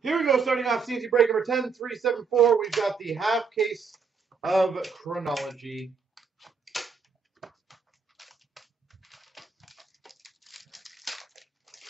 Here we go, starting off CNC break number 10374. We've got the half case of chronology.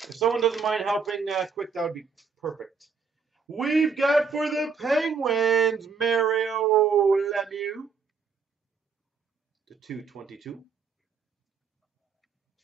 If someone doesn't mind helping uh, quick, that would be perfect. We've got for the Penguins, Mario Lemieux to 222.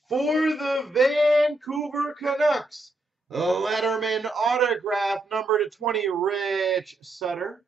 For the Vancouver Canucks, Letterman autograph number to 20, Rich Sutter.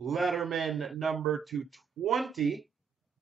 Letterman number to 20,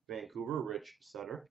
Vancouver, Rich Sutter.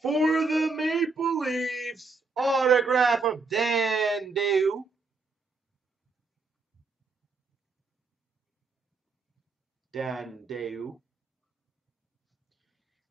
For the Maple Leafs, autograph of Dan Daoust. Dan Daoust.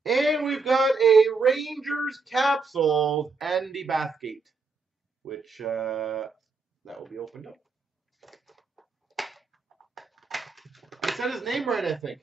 And we've got a Rangers capsule, Andy Bathgate, which uh, that will be opened up. I said his name right, I think.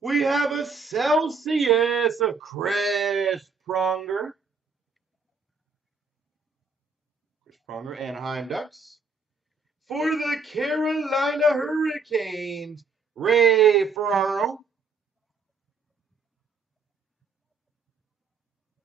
We have a Celsius of Chris Pronger. Pronger, Anaheim Ducks. For the Carolina Hurricanes, Ray Ferraro.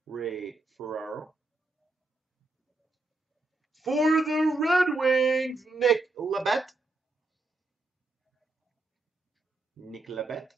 Ray Ferraro. For the Red Wings, Nick Libett. Nick Libett.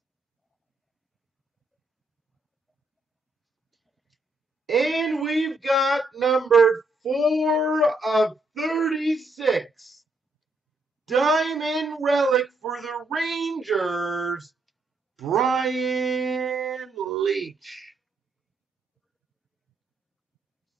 And we've got number four of 36. Diamond Relic for the Rangers, Brian Leetch.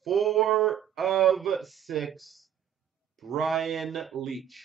Four of six, Brian Leetch.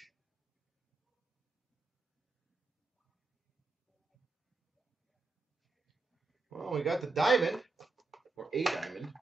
Well, we got the diamond or a diamond.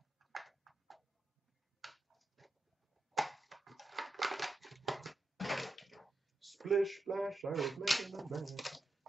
Splish splash, I was making a band.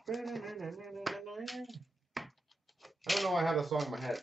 I don't know why I have that song in my head.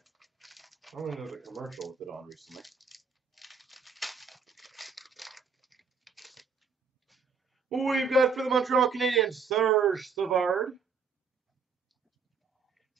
I don't know a commercial with it on recently. We've got for the Montreal Canadiens, Serge Savard.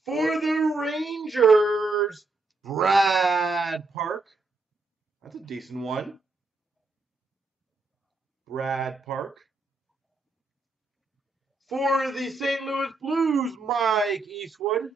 For the Rangers, Brad Park. That's a decent one. Brad Park. For the St. Louis Blues, Mike Eastwood.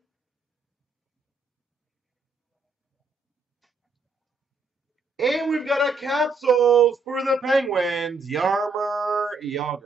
And we've got a capsules for the Penguins, Jaromir Jagr.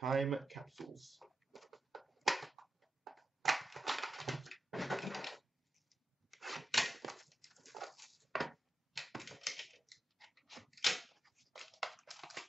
Time capsules.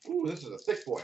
Ooh, this is a thick boy.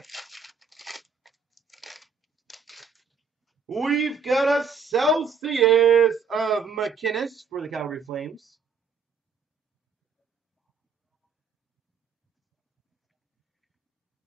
We've got a Celsius of MacInnis for the Calgary Flames.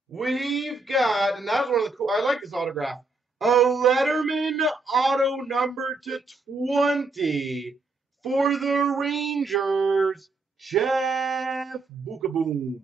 We've got, and that was one of the cool, I like this autograph, a Letterman auto number to 20 for the Rangers, Jeff Beukeboom.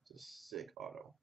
It's a sick auto.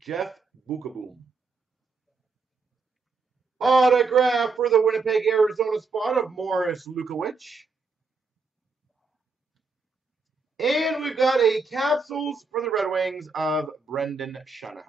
Jeff Beukeboom. Autograph for the Winnipeg, Arizona spot of Morris Lukowich. And we've got a capsules for the Red Wings of Brendan Shanahan.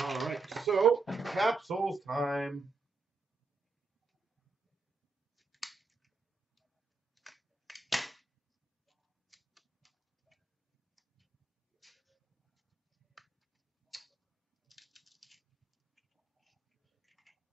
All right, so capsules time.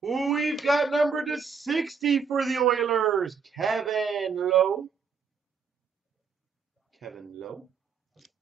We've got number to 60 for the Oilers, Kevin Lowe. Kevin Lowe.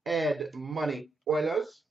Edmonton Oilers.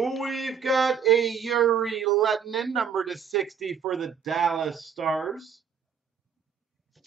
We've got a Yuri Lehtinen, number to 60 for the Dallas Stars.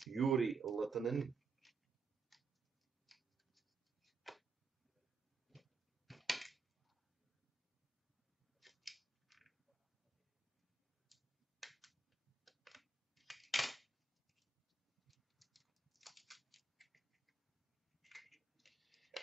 Yuri Lehtinen.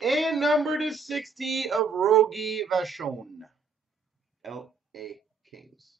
And number to 60 of Rogie Vachon. L.A. Kings.